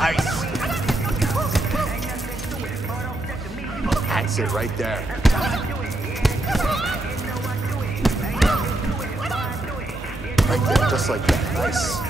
Nice. That's it right there. Right there, just like that. Nice.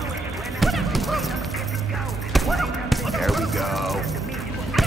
There we go.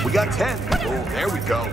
We got 10. Oh, there we go.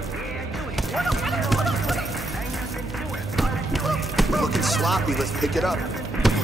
We're looking sloppy. Let's pick it up.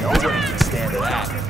Nobody can stand to that.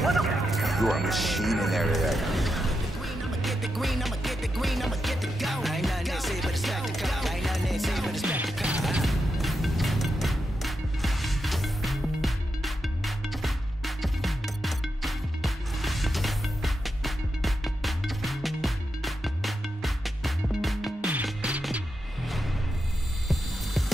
You are a machine in there today. Coming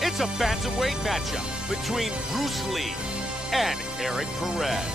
it's a bantamweight matchup between Bruce Lee and Eric Perez.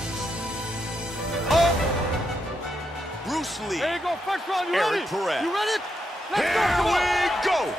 Oh! Bruce Lee. There you go, first round, you Eric ready? Perez. You ready? Let's Here go, we go!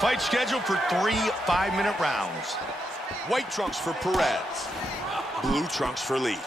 Fight scheduled for three five-minute rounds. White trunks for Perez. Blue trunks for Lee.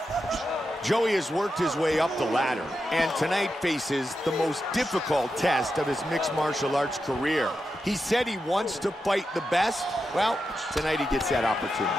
Joey has worked his way up the ladder and tonight faces the most difficult test of his mixed martial arts career. He said he wants to fight the best. Well, tonight he gets that opportunity.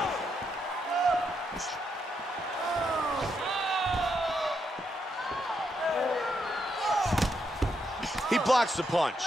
He blocks the punch.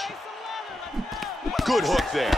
Good hook there.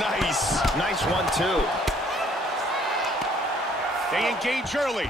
Nice. Nice one, too. They engage early.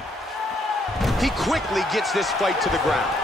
He quickly gets this fight to the ground.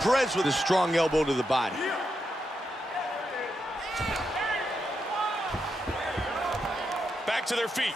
Perez with a strong elbow to the body. Back to their feet.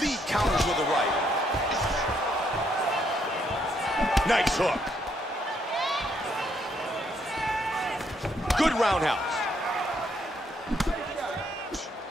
Lee counters with a right. Nice hook. Good roundhouse.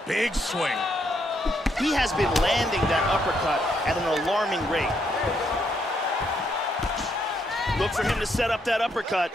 Big swing. He has been landing that uppercut at an alarming rate. Look for him to set up that uppercut.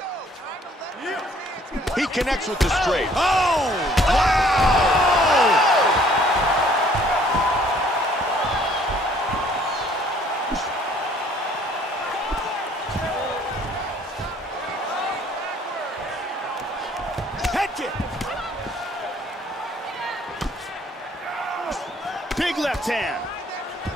He connects with the straight. Oh! Wow!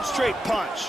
Hard straight punch.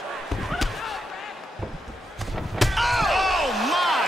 Oh, my!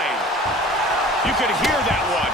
You could hear that one.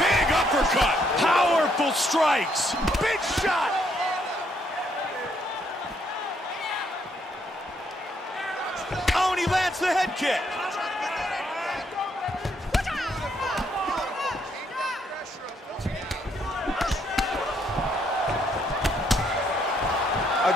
Big uppercut. Powerful strikes. Big shot. Oh, and he lands the head kick.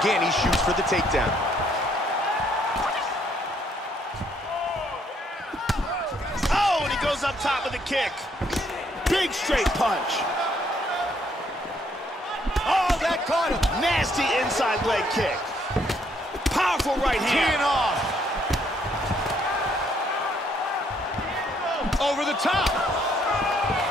Again, he shoots for the takedown. Oh, and he goes up top with a kick. Big straight punch. Oh, that caught him. Nasty inside leg kick. Powerful right Teeing hand. off. Over the top.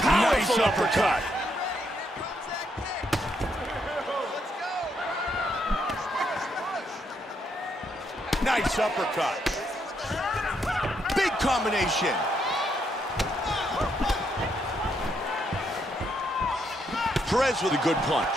Powerful Nice uppercut. Nice uppercut. Big combination. Perez with a good punch.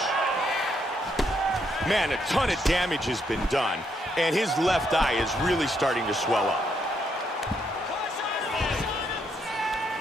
Man, a ton of damage has been done, and his left eye is really starting to swell up.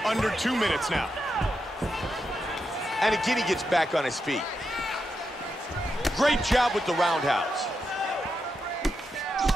Under two minutes now. And again, he gets back on his feet. Great job with the roundhouse.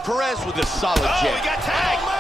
Perez with a solid Oh, jab. he got tagged.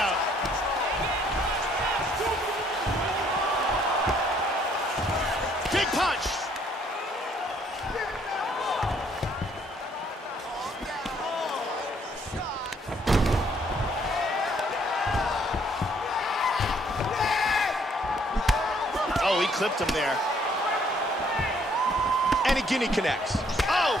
And again he connects. Oh!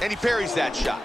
And he parries that shot.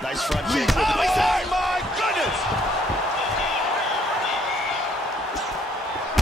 Nice front kick. Oh, my goodness!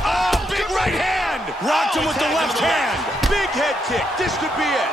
Oh, big right hand! Rocked him Oh, with the left in the hand. Big head kick. This could be it.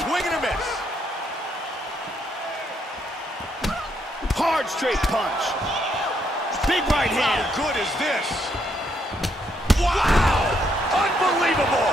Swing and a miss. Hard straight punch. Big right hand. How good is this? Wow! Unbelievable!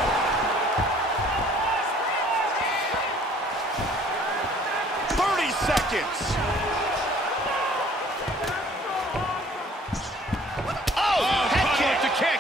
Thirty seconds. Oh, oh head kick. the kick.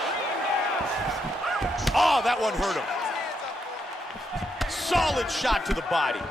Oh, that one hurt him. Solid shot to the body.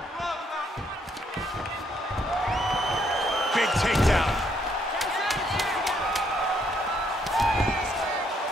Big takedown.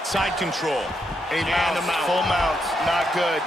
Side control. A mount, full mount, not good.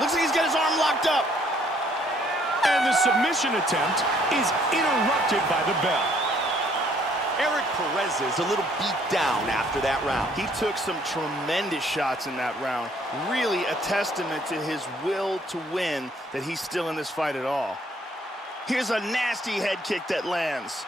Looks like he's got his arm locked up. And the submission attempt is interrupted by the bell. Eric Perez is a little beat down after that round. He took some tremendous shots in that round. Really a testament to his will to win that he's still in this fight at all. Here's a nasty head kick that lands.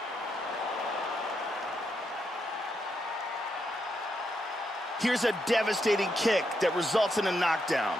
Here's a devastating kick that results in a knockdown.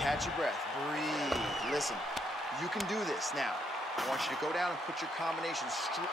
Catch your breath. Breathe. Listen, you can do this. Now, I want you to go down and put your combination straight.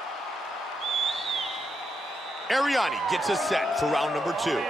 Ariani gets us set for round number two. Here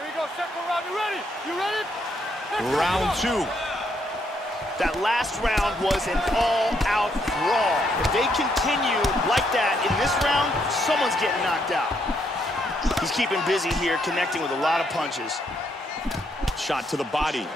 we go, second round. You ready? You ready? Let's Round come two. That last round was an all-out brawl. If they continue like that in this round, someone's getting knocked out. He's keeping busy here, connecting with a lot of punches. Shot to the body.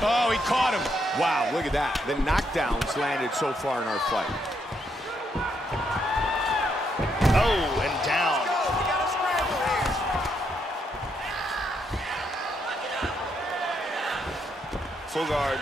Oh, he caught him. Wow, look at that. The knockdowns landed so far in our fight. Oh, and down. Full guard.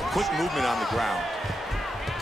Wow, quick movement on the ground.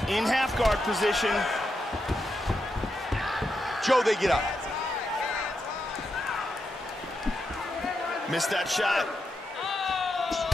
In half guard position. Joe, they get up. Missed that shot.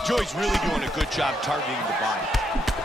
Joey's really doing a good job targeting the body.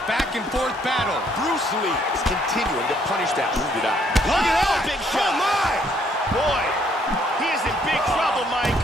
Back and forth battle. Bruce Lee is continuing to punish that wounded eye. Look at that big shot. Oh, my! Boy, he is in big trouble, Mike.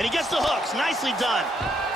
And he gets the hooks. Nicely done.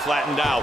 Flattened out.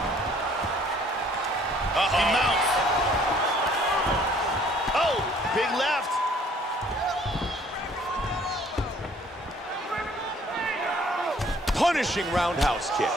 Uh-oh. He mounts. Oh, big left. Punishing roundhouse kick.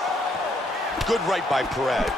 Good right by Perez.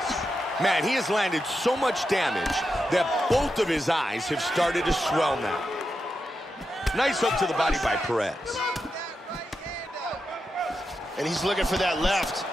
Man, he has landed so much damage that both of his eyes have started to swell now. Nice hook to the body by Perez. And he's looking for that left.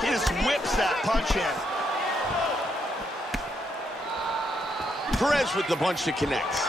He just whips that punch in. Perez with the punch that connects.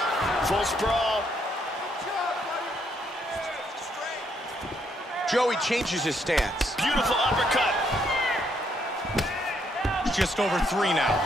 Full sprawl. Joey changes his stance. Beautiful uppercut. Just over three now.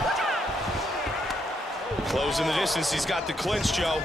Closing the distance. He's got the clinch, Joe.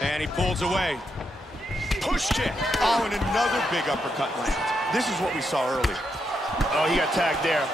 And he pulls away. Push kick. Oh, and another big uppercut lands. This is what we saw earlier. Oh, he got tagged there.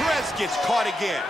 Perez gets caught again.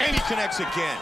And he connects again.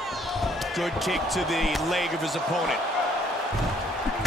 Good kick to the leg of his opponent.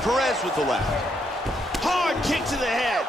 Perez with the left. Hard kick to the head.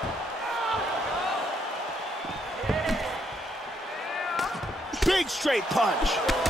Big straight punch.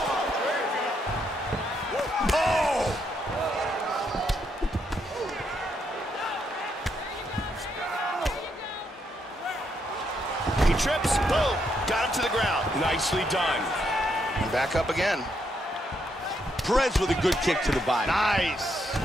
Nicely done. And Back up again. Perez with a good kick to the body. Nice.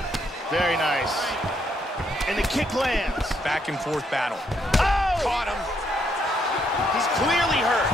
Very nice. And the kick lands. Back and forth battle. Oh! Caught him. He's clearly hurt.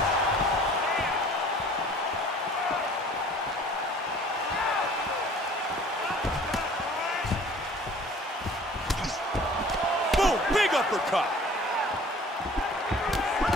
Boom! Big uppercut.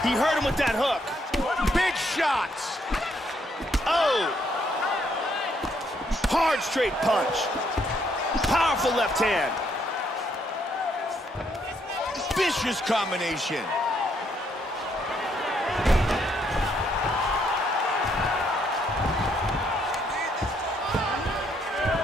He hurt him with that hook. Shots. Oh! Hard straight punch. Powerful left hand. Vicious combination.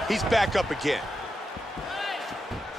He's back up again.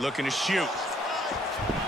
Looking to shoot.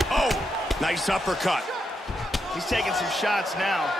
Oh, nice uppercut. He's taking some shots now.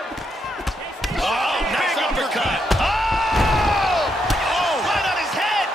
Oh, Nice uppercut. uppercut. Oh! Oh, Right on his head.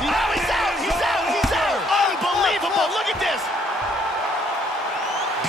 Oh, he's out. He's out. He's out. Unbelievable. Look at this.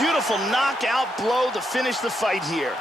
Beautiful knockout blow to finish the fight here.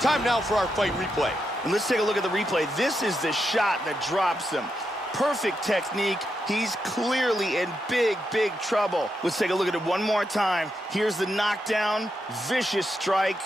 Time now for our fight replay. And let's take a look at the replay. This is the shot that drops him. Perfect technique. He's clearly in big, big trouble. Let's take a look at it one more time. Here's the knockdown. Vicious strike.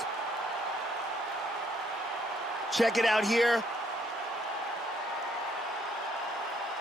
Check it out here.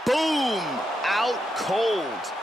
Boom! Out cold.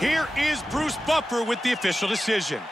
Here is Bruce Buffer with the official decision.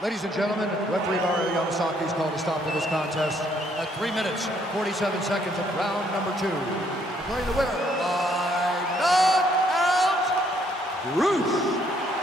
Ladies and gentlemen, referee Mario Yamasaki has called a stop to this contest at 3 minutes, 47 seconds of round number two. Declaring the winner by knockout, Bruce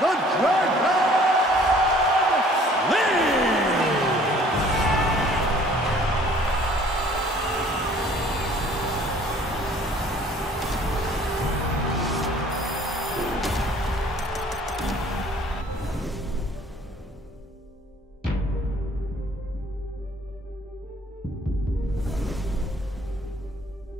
the Dragon